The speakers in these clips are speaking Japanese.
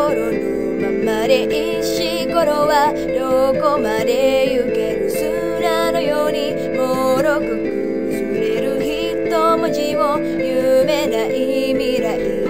心のままで石ころはどこまで行ける砂のようにもろく崩れる一文字を夢ない未来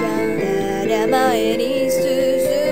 ただ前に進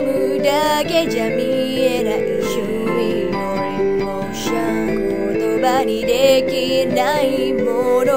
むだけじゃ見えない周囲のエモーション言葉にできないもの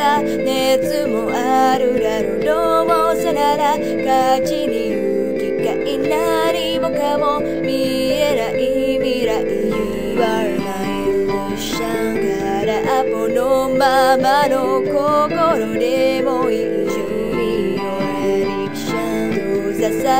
められた熱もあるだろうどうせなら勝ちに行きかい何もかも見えない未来 You are my illusion 空っぽのままの心で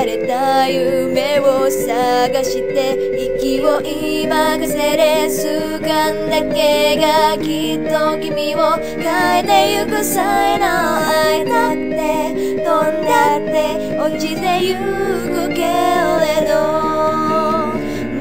された夢を探して息を今がせで数間だけがきっと君を変えてゆく才能会いたくて飛んだって落ちてゆくけれど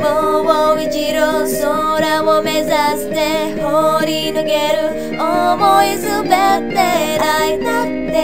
もう一度空を目指して放り抜ける思いすべて会いたくて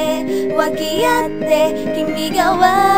湧き合って君が笑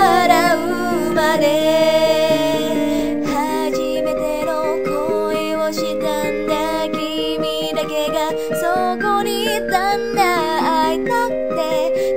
で。初めての恋をしたんだ君だけがそこにいたんだ。会いたくて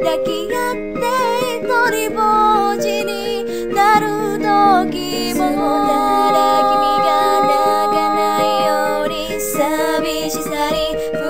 抱き合って一人ぼっちになる時もただ君が泣かないように寂しさに震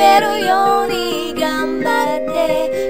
えるように頑張って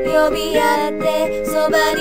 呼び合ってそばに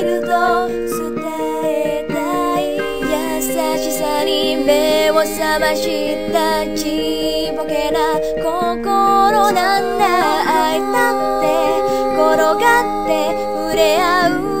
いると。に目を覚ましたちぼけな心なんだ。会いたくて転がって触れ合う。